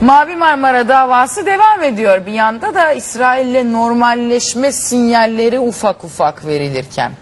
Mavi Marmara davası devam ediyor. Bir yanda da İsrail'le normalleşme sinyalleri ufak ufak verilirken.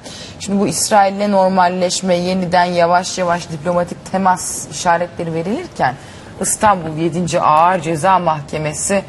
Şimdi bu İsrail'le normalleşme yeniden yavaş yavaş diplomatik temas işaretleri verilirken İstanbul 7. Ağır Ceza Mahkemesi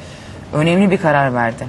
önemli bir karar verdi.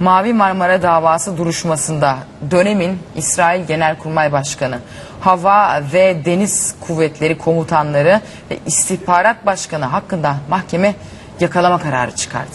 Mavi Marmara davası duruşmasında dönemin İsrail Genelkurmay Başkanı, Hava ve Deniz Kuvvetleri Komutanları ve İstihbarat Başkanı hakkında mahkeme yakalama kararı çıkardı.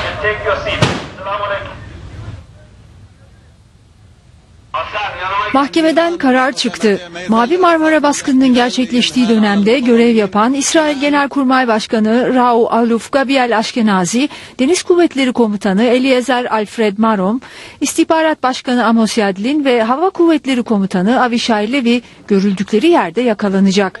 Mahkemeden karar çıktı. Mavi Marmara baskınının gerçekleştiği dönemde görev yapan İsrail Genelkurmay Başkanı Rao Aluf Gabriel Ashkenazi, Deniz Kuvvetleri Komutanı Eliezer Alfred Marom, İstihbarat Başkanı Amos Yadlin ve Hava Kuvvetleri Komutanı Avishai Levi görüldükleri yerde yakalanacak.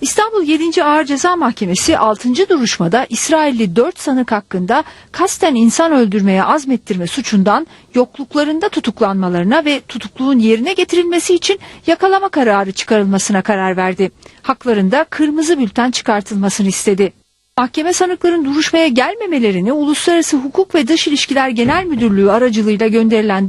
İstanbul 7. Ağır Ceza Mahkemesi 6. duruşmada İsrailli 4 sanık hakkında kasten insan öldürmeye azmettirme suçundan yokluklarında tutuklanmalarına ve tutukluğun yerine getirilmesi için yakalama kararı çıkarılmasına karar verdi. Haklarında kırmızı bülten çıkartılmasını istedi. Mahkeme sanıkların duruşmaya gelmemelerini Uluslararası Hukuk ve Dış İlişkiler Genel Müdürlüğü aracılığıyla gönderilen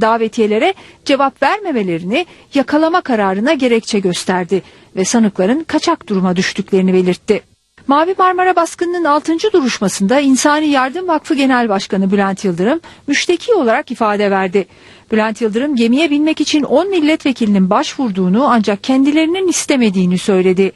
davetiyelere cevap vermemelerini yakalama kararına gerekçe gösterdi ve sanıkların kaçak duruma düştüklerini belirtti. Mavi Marmara baskınının 6. duruşmasında İnsani Yardım Vakfı Genel Başkanı Bülent Yıldırım müşteki olarak ifade verdi. Bülent Yıldırım gemiye binmek için 10 milletvekilinin başvurduğunu ancak kendilerinin istemediğini söyledi.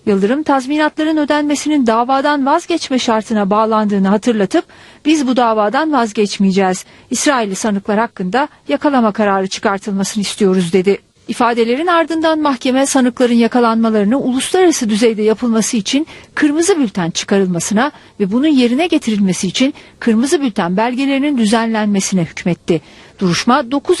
Yıldırım tazminatların ödenmesinin davadan vazgeçme şartına bağlandığını hatırlatıp biz bu davadan vazgeçmeyeceğiz. İsrailli sanıklar hakkında yakalama kararı çıkartılmasını istiyoruz dedi. İfadelerin ardından mahkeme sanıkların yakalanmalarını uluslararası düzeyde yapılması için kırmızı bülten çıkarılmasına ve bunun yerine getirilmesi için kırmızı bülten belgelerinin düzenlenmesine hükmetti. Duruşma 9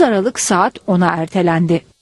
Aralık saat 10'a ertelendi.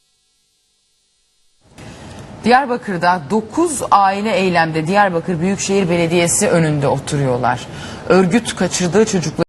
Diyarbakır'da 9 aile eylemde Diyarbakır Büyükşehir Belediyesi önünde oturuyorlar. Örgüt kaçırdığı çocukları